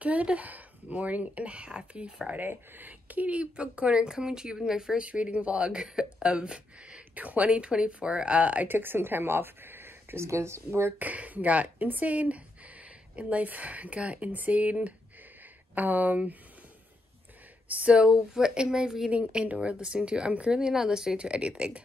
Good morning and happy Friday. Katie Book Corner coming to you with my first reading vlog of 2024. Uh, I took some time off just because work got insane and life got insane. Um, so what am I reading and or listening to? I'm currently not listening to anything.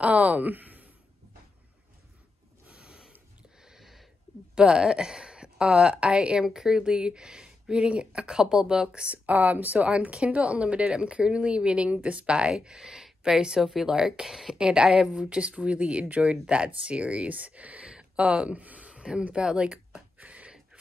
Um, but uh, I am currently reading a couple books. Um, so on Kindle Unlimited, I'm currently reading The Spy by Sophie Lark, and I have just really enjoyed that series. Um, I'm about like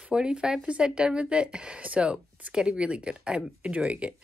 45% done with it, so it's getting really good. I'm enjoying it.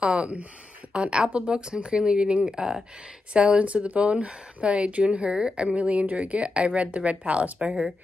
Um, on Apple Books, I'm currently reading uh, Silence of the Bone by June Hur. I'm really enjoying it. I read The Red Palace by her.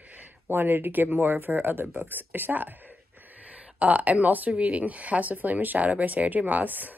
Wanted to give more of her other books a shot. Uh, I'm also reading House of Flame and Shadow by Sarah J Maas.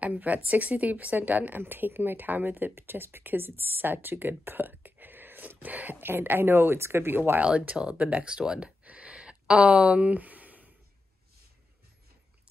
I'm about 63% done. I'm taking my time with it just because it's such a good book. And I know it's going to be a while until the next one. Um,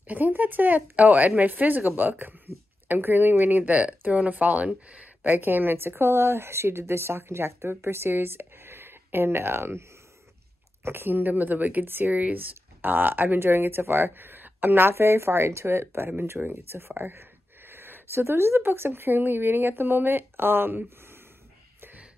I think that's it. Oh, and my physical book. I'm currently reading The Throne of Fallen by K. Maniscalco. She did the Stalking Jack the series and um, Kingdom of the Wicked series. Uh, I'm enjoying it so far. I'm not very far into it, but I'm enjoying it so far. So those are the books I'm currently reading at the moment. Um,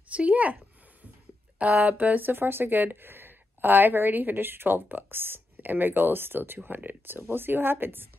so yeah. Uh, but so far so good. Uh, I've already finished 12 books, and my goal is still 200. So we'll see what happens.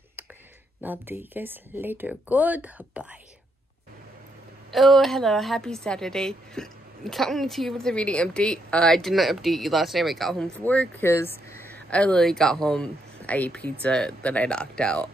And I'll see you guys later. Goodbye. Oh, hello. Happy Saturday. Coming to you with a reading update. Uh, I did not update you last night I got home from work because I literally got home, I ate pizza, then I knocked out.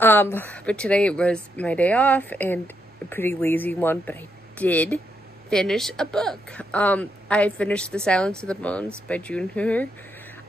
Um, but today was my day off and a pretty lazy one, but I did finish a book. Um, I finished The Silence of the Bones by June Hur.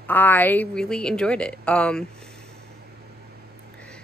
I really enjoyed it. Um,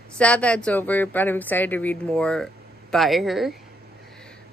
sad that it's over, but I'm excited to read more by her.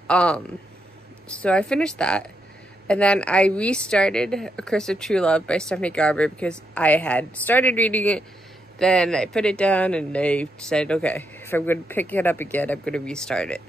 Um, so I finished that. And then I restarted A Curse of True Love by Stephanie Garber because I had started reading it. Then I put it down and I said, okay, if I'm going to pick it up again, I'm going to restart it.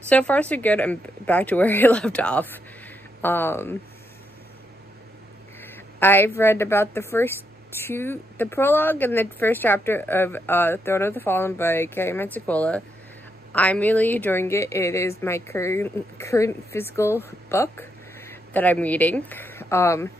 So far, so good. I'm back to where I left off. Um, I've read about the first two, the prologue and the first chapter of uh, Throne of the Fallen by K. Maniscalco. I'm really enjoying it. It is my current current physical book that I'm reading. Um,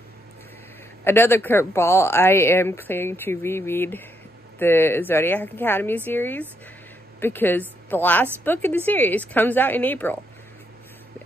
another ball I am planning to reread the Zodiac Academy series because the last book in the series comes out in April.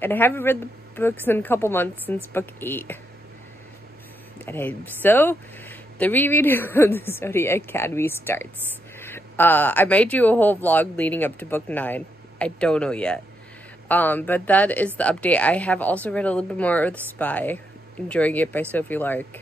And I haven't read the books in a couple months since book 8. And I'm so the rereading of the Zodiac Academy starts. Uh, I might do a whole vlog leading up to book 9. I don't know yet. Um, but that is the update. I have also read a little bit more of The Spy. Enjoying it by Sophie Lark.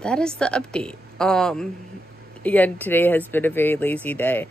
That is the update. Um, again, today has been a very lazy day.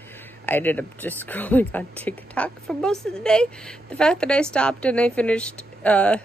I ended up just scrolling on TikTok for most of the day. The fact that I stopped and I finished, uh,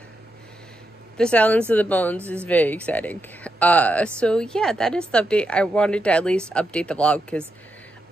the Silence of the Bones is very exciting. Uh, so yeah, that is the update. I wanted to at least update the vlog because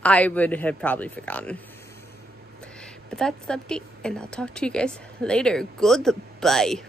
I would have probably forgotten. But that's the update, and I'll talk to you guys later. Goodbye.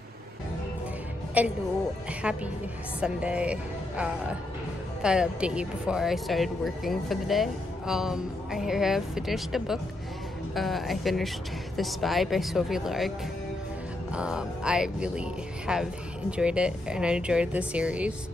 Hello, happy Sunday. Uh, thought I'd update you before I started working for the day. Um, I have finished a book. Uh, I finished The Spy by Sophie Lark. Um, I really have enjoyed it and I enjoyed the series.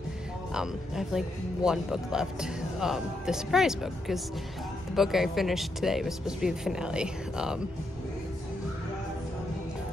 Um, I have like one book left, um, the surprise book, because the book I finished today was supposed to be the finale. Um,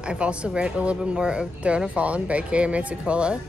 I've also read a little bit more of Throne of Fallen by K. Maniscalco.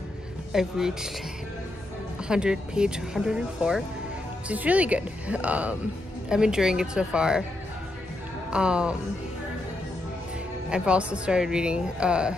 I've reached 100 page 104, which is really good. Um, I'm enjoying it so far. Um, I've also started reading uh,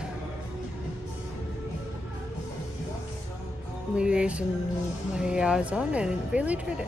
my zone and really enjoyed it.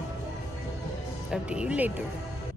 Update you later.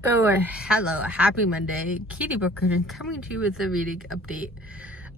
Oh, hello. Happy Monday. Katie Booker coming to you with a reading update.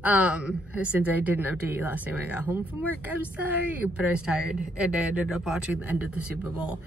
Um, since I didn't update you last night when I got home from work, I'm sorry, but I was tired and I ended up watching the end of the Super Bowl.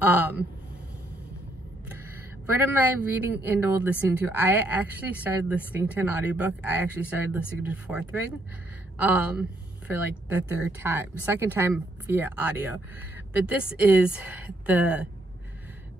Um, what am I reading and or listening to? I actually started listening to an audiobook. I actually started listening to Fourth Wing, um, for like the third time, second time via audio. But this is the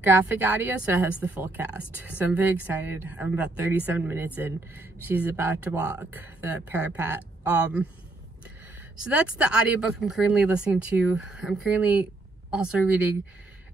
graphic audio, so it has the full cast. So I'm very excited. I'm about 37 minutes in. She's about to walk the parapet. Um, so that's the audiobook I'm currently listening to. I'm currently also reading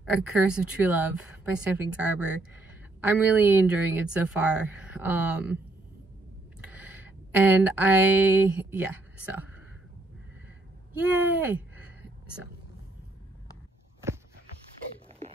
A Curse of True Love by Stephanie Garber. I'm really enjoying it so far. Um, and I, yeah, so, yay. So.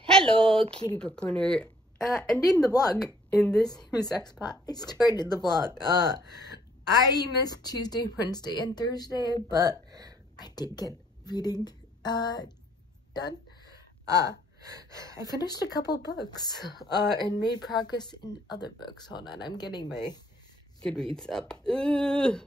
Hello, Katie Book Corner. Uh, ending the vlog in this sex pot. I started the vlog. Uh, I missed Tuesday, Wednesday, and Thursday, but I did get reading uh, done. Uh, I finished a couple books uh, and made progress in other books. Hold on, I'm getting my Goodreads up. Ugh.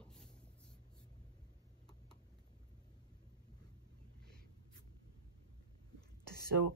So,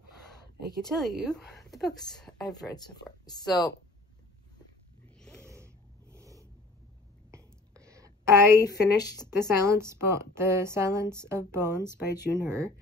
I can tell you the books I've read so far. So, I finished The Silence Bo The Silence of Bones by June Hur.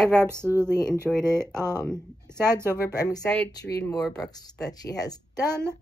I've absolutely enjoyed it. Um, Sad's over, but I'm excited to read more books that she has done.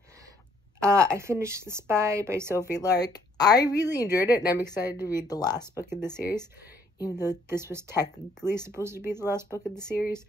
Uh, I finished The Spy by Sophie Lark. I really enjoyed it, and I'm excited to read the last book in the series, even though this was technically supposed to be the last book in the series.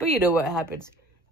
But you know what happens.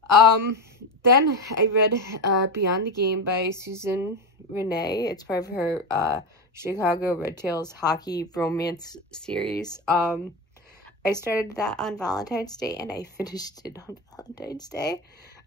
Um, then I read uh, Beyond the Game by Susan Renee. It's part of her uh, Chicago Red Tails hockey romance series. Um, I started that on Valentine's Day and I finished it on Valentine's Day.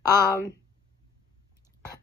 Um,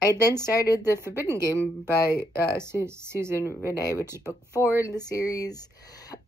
I then started The Forbidden Game by uh, Su Susan Renee, which is book four in the series.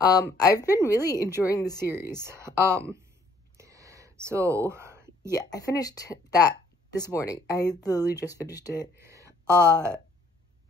Um, I've been really enjoying the series. Um, so, yeah, I finished that this morning. I literally just finished it. Uh,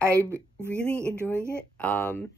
I'm really enjoying it. Um,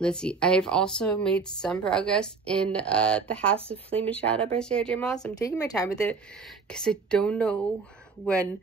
let's see. I've also made some progress in uh, The House of Flame and Shadow by Sarah J Maas. I'm taking my time with it because I don't know when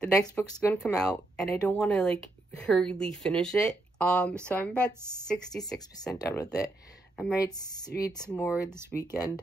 the next book's going to come out and I don't want to like hurriedly finish it. Um, so I'm about 66% done with it. I might read some more this weekend.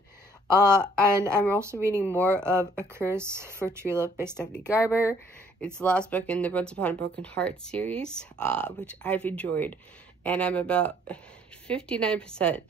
Uh, and I'm also reading more of A Curse for True Love by Stephanie Garber. It's the last book in the Once Upon a Broken Heart series, uh, which I've enjoyed. And I'm about 59%.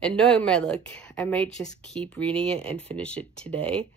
And knowing my luck, I might just keep reading it and finish it today.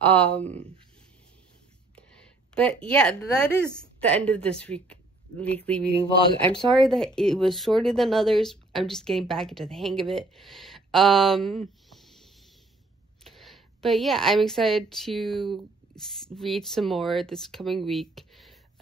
Um, but yeah, that is the end of this week weekly reading vlog. I'm sorry that it was shorter than others. I'm just getting back into the hang of it. Um, but yeah, I'm excited to read some more this coming week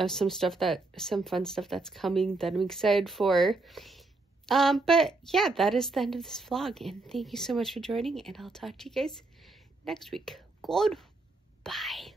of some stuff that, some fun stuff that's coming that I'm excited for. Um, but yeah, that is the end of this vlog. And thank you so much for joining. And I'll talk to you guys next week. Goodbye.